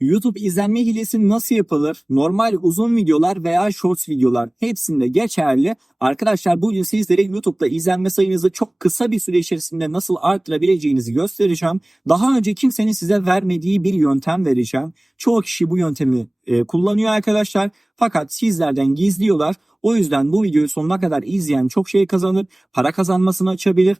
YouTube izlenme hilesi nasıl yapılır? Normal uzun videolar veya shorts videolar hepsinde geçerli. Arkadaşlar bugün sizlere YouTube'da izlenme sayınızı çok kısa bir süre içerisinde nasıl arttırabileceğinizi göstereceğim. Daha önce kimsenin size vermediği bir yöntem vereceğim. Çoğu kişi bu yöntemi e, kullanıyor arkadaşlar. Fakat sizlerden gizliyorlar. O yüzden bu videoyu sonuna kadar izleyen çok şey kazanır. Para kazanmasını açabilir.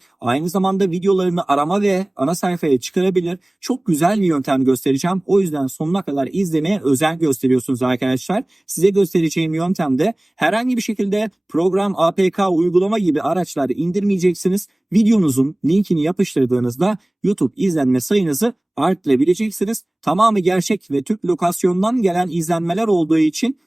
Aynı zamanda videolarını arama ve ana sayfaya çıkarabilir. Çok güzel bir yöntem göstereceğim. O yüzden sonuna kadar izlemeye özen gösteriyorsunuz arkadaşlar. Size göstereceğim yöntemde herhangi bir şekilde program, APK, uygulama gibi araçları indirmeyeceksiniz. Videonuzun linkini yapıştırdığınızda YouTube izlenme sayınızı arttırabileceksiniz. Tamamı gerçek ve Türk lokasyondan gelen izlenmeler olduğu için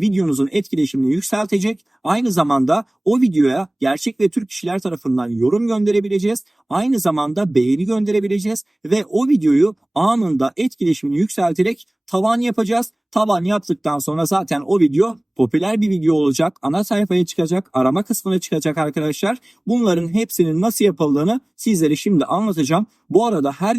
videonuzun etkileşimini yükseltecek. Aynı zamanda o videoya gerçek ve Türk kişiler tarafından yorum gönderebileceğiz. Aynı zamanda beğeni gönderebileceğiz ve o videoyu anında etkileşimini yükselterek tavan yapacağız. Tavan yaptıktan sonra zaten o video popüler bir video olacak. Ana sayfaya çıkacak, arama kısmına çıkacak arkadaşlar. Bunların hepsinin nasıl yapıldığını sizlere şimdi anlatacağım. Bu arada her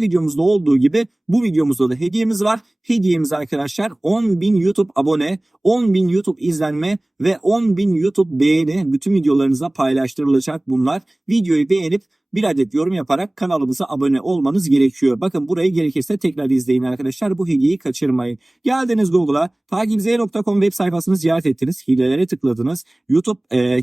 videomuzda olduğu gibi bu videomuzda da hediyemiz var. Hediyemiz arkadaşlar 10.000 YouTube abone, 10.000 YouTube izlenme ve 10.000 YouTube beğeni bütün videolarınıza paylaştırılacak bunlar. Videoyu beğenip bir adet yorum yaparak kanalımıza abone olmanız gerekiyor. Bakın burayı gerekirse tekrar izleyin arkadaşlar. Bu hediyeyi kaçırmayın. Geldiniz Google'a takipz.com web sayfasını ziyaret ettiniz. Hilelere tıkladınız. YouTube e,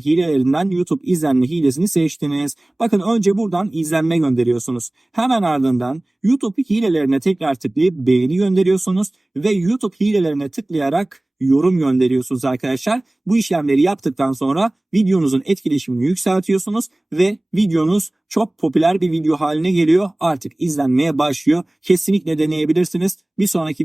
hilelerinden YouTube izlenme hilesini seçtiniz. Bakın önce buradan izlenme gönderiyorsunuz. Hemen ardından YouTube hilelerine tekrar tıklayıp beğeni gönderiyorsunuz ve YouTube hilelerine tıklayarak yorum gönderiyorsunuz arkadaşlar. Bu işlemleri yaptıktan sonra videonuzun etkileşimini yükseltiyorsunuz ve videonuz çok popüler bir video haline geliyor. Artık izlenmeye başlıyor. Kesinlikle deneyebilirsiniz. Bir sonraki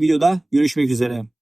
videoda görüşmek üzere.